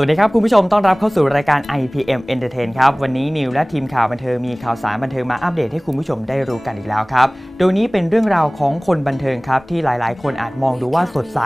สวัสดีครับคุณผู้ชมต้อนรับเข้าสู่รายการ IPM Entertain ครับ วันนี้นิวและทีมข่าวบันเทิงมีข่าวสารบันเทิงมาอัปเดตให้คุณผู้ชมได้รู้กันอีกแล้วครับ โดยนี้เป็นเรื่องราวของคนบันเทิงครับ ที่หลายๆ คนอาจมองดูว่าสดใส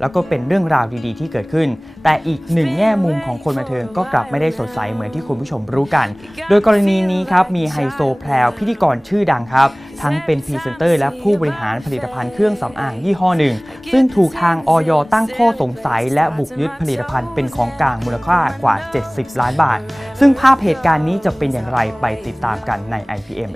แล้วก็เป็นเรื่องราวดีๆ ที่เกิดขึ้น แต่อีกหนึ่งแง่มุมของคนบันเทิงก็กลับไม่ได้สดใสเหมือนที่คุณผู้ชมรู้กัน โดยกรณีนี้ครับมีไฮโซแพรวพิธีกรชื่อดังครับทั้งเป็นพรีเซนเตอร์และผู้บริหารผลิตภัณฑ์เครื่องสำอางยี่ห้อหนึ่ง ซึ่งถูกทางออยตั้งข้อสงสัยและบุกยึดผลิตภัณฑ์เป็นของกลางมูลค่ากว่า 70 ล้านบาท ซึ่งภาพเหตุการณ์นี้จะเป็นอย่างไรไปติดตามกันใน IPM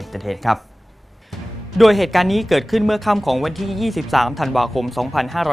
Entertain ครับ โดยเหตุการณ์นี้เกิดขึ้นเมื่อค่ำของวันที่ 23 ธันวาคม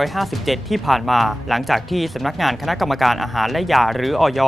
2557 ที่ผ่านมา หลังจากที่สำนักงานคณะกรรมการอาหารและยาหรืออย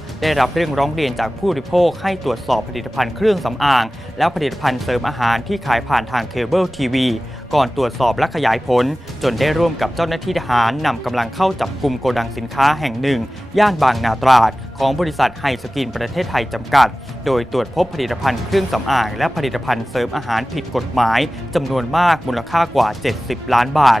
ได้รับเรื่องร้องเรียนจากผู้บริโภคให้ตรวจสอบผลิตภัณฑ์เครื่องสำอาง และผลิตภัณฑ์เสริมอาหารที่ขายผ่านทางเคเบิลทีวี ก่อนตรวจสอบและขยายผล จนได้ร่วมกับเจ้าหน้าที่ทหารนำกำลังเข้าจับกลุ่มโกดังสินค้าแห่งหนึ่ง ย่านบางนาตราด ของบริษัทไฮสกินประเทศไทยจำกัด โดยตรวจพบผลิตภัณฑ์เครื่องสำอางและผลิตภัณฑ์เสริมอาหารผิดกฎหมายจำนวนมากมูลค่ากว่า 70 ล้านบาท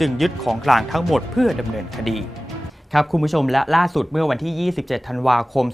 จึงยึดของกลางทั้งหมดเพื่อดำเนินคดี ครับคุณผู้ชมและล่าสุดเมื่อวันที่ 27 ธันวาคม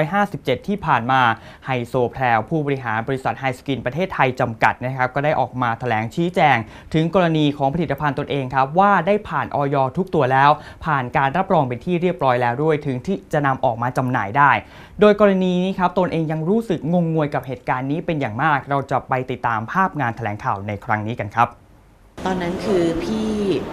2557 ที่ผ่านมาไฮโซแพรวผู้บริหารบริษัทไฮสกินประเทศไทยจำกัดนะครับก็ได้ออกมาแถลงชี้แจง ถึงกรณีของผลิตภัณฑ์ตนเองครับว่าได้ผ่านออยทุกตัวแล้ว ผ่านการรับรองเป็นที่เรียบร้อยแล้วด้วย ถึงที่จะนำออกมาจำหน่ายได้ โดยกรณีนี้ครับตนเองยังรู้สึกงงงวยกับเหตุการณ์นี้เป็นอย่างมาก เราจะไปติดตามภาพงานแถลงข่าวในครั้งนี้กันครับ ตอนนั้นคือพี่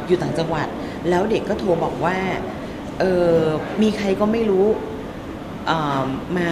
อยู่ต่างจังหวัด แล้วเด็กก็โทรบอกว่า เออมีใครก็ไม่รู้มา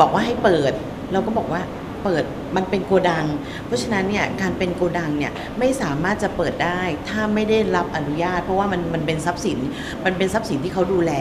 บอกว่าให้เปิด เราก็บอกว่าเปิดมันเป็นโกดัง เพราะฉะนั้นเนี่ยการเป็นโกดังเนี่ยไม่สามารถจะเปิดได้ถ้าไม่ได้รับอนุญาต เพราะว่ามันมันเป็นทรัพย์สินมันเป็นทรัพย์สินที่เขาดูแล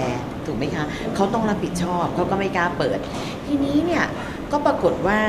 ถูกไหมคะเขาต้องรับผิดชอบเขาก็ไม่กล้าเปิด ทีนี้เนี่ยก็ปรากฏว่า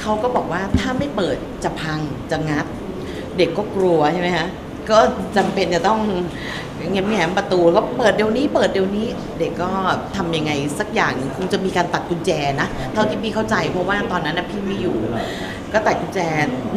เขาก็บอกว่าถ้าไม่เปิดจะพังจะงัด เด็กก็กลัวใช่ไหมฮะ ก็จำเป็นจะต้องเงียบแงมประตูแล้วก็เปิดเดี๋ยวนี้เปิดเดี๋ยวนี้ เด็กก็ทำยังไงสักอย่างหนึ่งคงจะมีการตัดกุญแจนะเท่าที่พี่เข้าใจเพราะว่าตอนนั้นนะพี่ไม่อยู่ ก็ตัดกุญแจ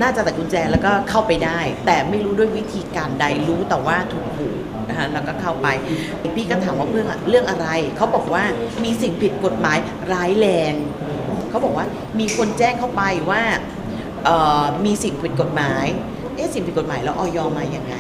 น่าจะตัดกุญแจแล้วก็เข้าไปได้ แต่ไม่รู้ด้วยวิธีการใดรู้แต่ว่าถูกผูกนะคะแล้วก็เข้าไปพี่ก็ถามว่าเรื่องเรื่องอะไรเขาบอกว่ามีสิ่งผิดกฎหมายร้ายแรงเขาบอกว่ามีคนแจ้งเข้าไปว่ามีสิ่งผิดกฎหมาย เอ๊ะสิ่งผิดกฎหมายแล้วออยมาอย่างไง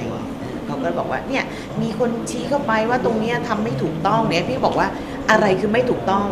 เขาก็บอกว่าเนี่ยมีคนชี้เข้าไปว่าตรงเนี้ยทำไม่ถูกต้องเนี่ยพี่บอกว่าอะไรคือไม่ถูกต้อง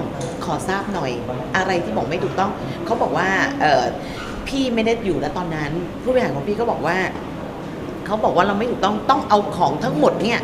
ขอทราบหน่อย อะไรที่บอกไม่ถูกต้องเขาบอกว่าเออพี่ไม่ได้อยู่แล้วตอนนั้น ผู้บริหารของพี่ก็บอกว่าเขาบอกว่าเราไม่ถูกต้องต้องเอาของทั้งหมดเนี่ย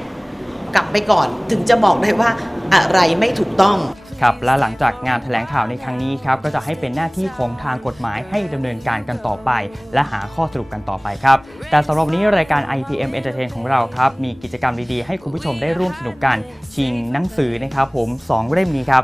กลับไปก่อนถึงจะบอกได้ว่าอะไรไม่ถูกต้อง ครับและหลังจากงานแถลงข่าวในครั้งนี้ครับก็จะให้เป็นหน้าที่ของทางกฎหมายให้ดำเนินการกันต่อไป และหาข้อสรุปกันต่อไปครับ แต่สำหรับวันนี้รายการ IPM Entertain ของเราครับ มีกิจกรรมดีๆ ให้คุณผู้ชมได้ร่วมสนุกกัน ชิงหนังสือนะครับผม 2 เล่มนี้ครับ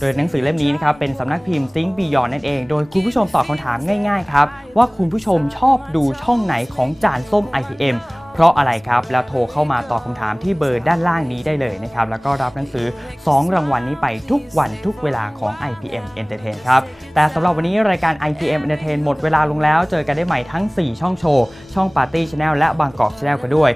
โดยหนังสือเล่มนี้นะครับเป็นสำนักพิมพ์ Think Beyond นั่นเอง โดยคุณผู้ชมตอบคำถามง่ายๆครับ ว่าคุณผู้ชมชอบดูช่องไหนของจานส้ม IPM เพราะอะไรครับ แล้วโทรเข้ามาตอบคำถามที่เบอร์ด้านล่างนี้ได้เลยนะครับ แล้วก็รับหนังสือ 2 รางวัลนี้ไปทุกวันทุกเวลาของ IPM Entertain ครับ แต่สำหรับวันนี้รายการ IPM Entertain หมดเวลาลงแล้ว เจอกันได้ใหม่ทั้ง 4 ช่องโชว์ ช่อง Party Channel และบางกอก Channel กันด้วย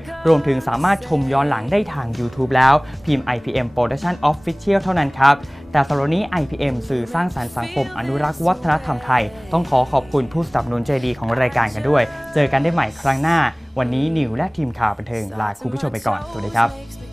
รวมถึงสามารถชมย้อนหลังได้ทาง YouTube แล้ว พิมพ์ IPM Production Official เท่านั้นครับ แต่สำหรับนี้ IPM สื่อสร้างสรรค์สังคม อนุรักษ์วัฒนธรรมไทย ต้องขอขอบคุณผู้สนับสนุนใจดีของรายการกันด้วย เจอกันได้ใหม่ครั้งหน้า วันนี้นิวและทีมข่าวบันเทิงลาคุณผู้ชมไปก่อน สวัสดีครับ